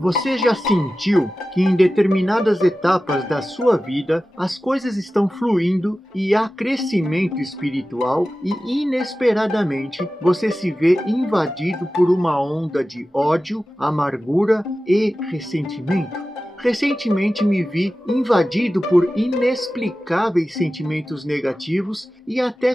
Você já sentiu que em determinadas etapas da sua vida as coisas estão fluindo e há crescimento espiritual e inesperadamente você se vê invadido por uma onda de ódio, amargura e ressentimento? Recentemente me vi invadido por inexplicáveis sentimentos negativos e até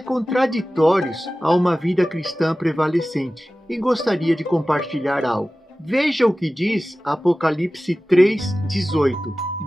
contraditórios a uma vida cristã prevalecente, e gostaria de compartilhar algo. Veja o que diz Apocalipse 3:18.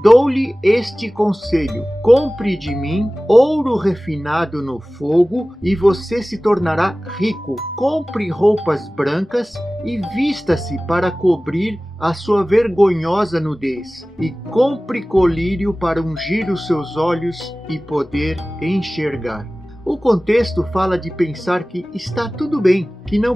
Dou-lhe este conselho: compre de mim ouro refinado no fogo e você se tornará rico. Compre roupas brancas e vista-se para cobrir a sua vergonhosa nudez, e compre colírio para ungir os seus olhos e poder enxergar. O contexto fala de pensar que está tudo bem, que não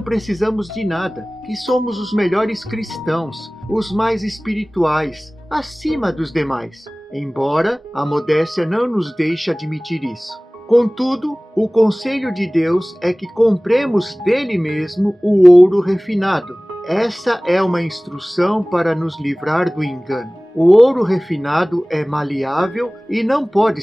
precisamos de nada, que somos os melhores cristãos, os mais espirituais, acima dos demais, embora a modéstia não nos deixe admitir isso. Contudo, o conselho de Deus é que compremos dele mesmo o ouro refinado. Essa é uma instrução para nos livrar do engano. O ouro refinado é maleável e não pode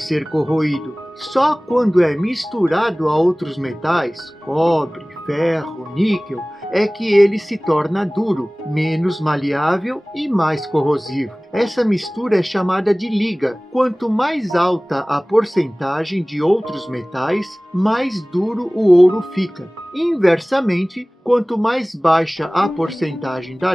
ser corroído. Só quando é misturado a outros metais, cobre, ferro, níquel, é que ele se torna duro, menos maleável e mais corrosivo. Essa mistura é chamada de liga. Quanto mais alta a porcentagem de outros metais, mais duro o ouro fica. Inversamente, quanto mais baixa a porcentagem da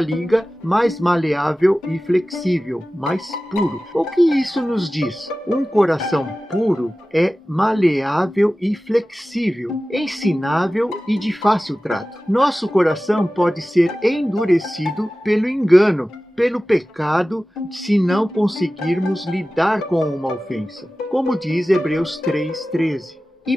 liga, mais maleável e flexível, mais puro. O que isso nos diz? Um coração puro é maleável e flexível, ensinável e de fácil trato. Nosso coração pode ser endurecido pelo engano, pelo pecado se não conseguirmos lidar com uma ofensa, como diz Hebreus 3:13 e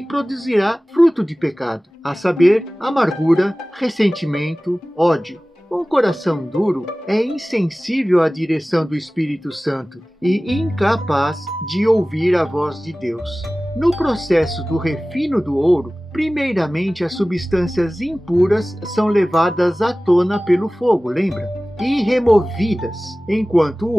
produzirá fruto de pecado, a saber, amargura, ressentimento, ódio. Um coração duro é insensível à direção do Espírito Santo e incapaz de ouvir a voz de Deus. No processo do refino do ouro, primeiramente as substâncias impuras são levadas à tona pelo fogo, lembra? E removidas, enquanto o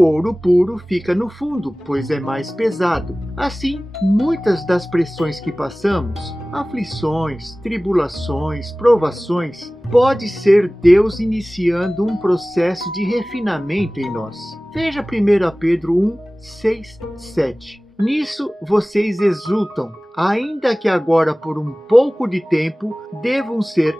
ouro puro fica no fundo, pois é mais pesado. Assim, muitas das pressões que passamos, aflições, tribulações, provações, pode ser Deus iniciando um processo de refinamento em nós. Veja 1 Pedro 1, 6, 7. Nisso vocês exultam, ainda que agora por um pouco de tempo devam ser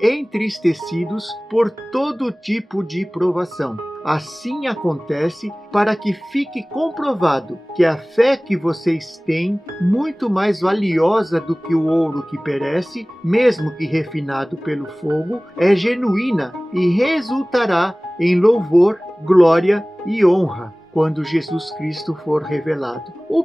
entristecidos por todo tipo de provação. Assim acontece para que fique comprovado que a fé que vocês têm, muito mais valiosa do que o ouro que perece, mesmo que refinado pelo fogo, é genuína e resultará em louvor, glória e honra quando Jesus Cristo for revelado. O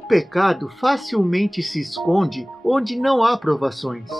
pecado facilmente se esconde onde não há provações.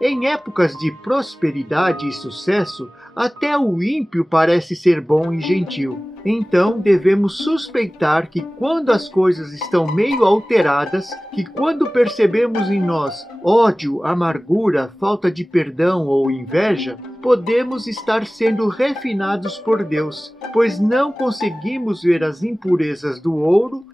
Em épocas de prosperidade e sucesso, até o ímpio parece ser bom e gentil. Então devemos suspeitar que quando as coisas estão meio alteradas, que quando percebemos em nós ódio, amargura, falta de perdão ou inveja, podemos estar sendo refinados por Deus, pois não conseguimos ver as impurezas do ouro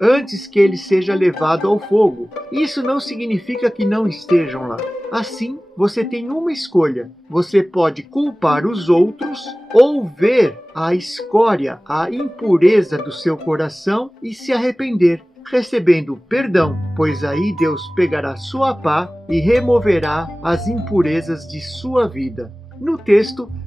antes que ele seja levado ao fogo. Isso não significa que não estejam lá. Assim, você tem uma escolha. Você pode culpar os outros ou ver a escória, a impureza do seu coração e se arrepender recebendo perdão, pois aí Deus pegará sua pá e removerá as impurezas de sua vida. No texto,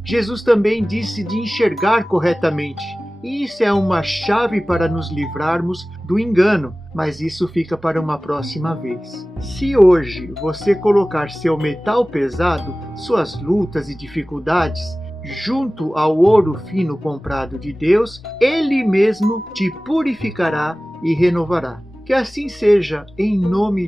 Jesus também disse de enxergar corretamente. Isso é uma chave para nos livrarmos do engano, mas isso fica para uma próxima vez. Se hoje você colocar seu metal pesado, suas lutas e dificuldades, junto ao ouro fino comprado de Deus, Ele mesmo te purificará e renovará. Que assim seja, em nome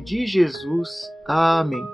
de Jesus. Amém.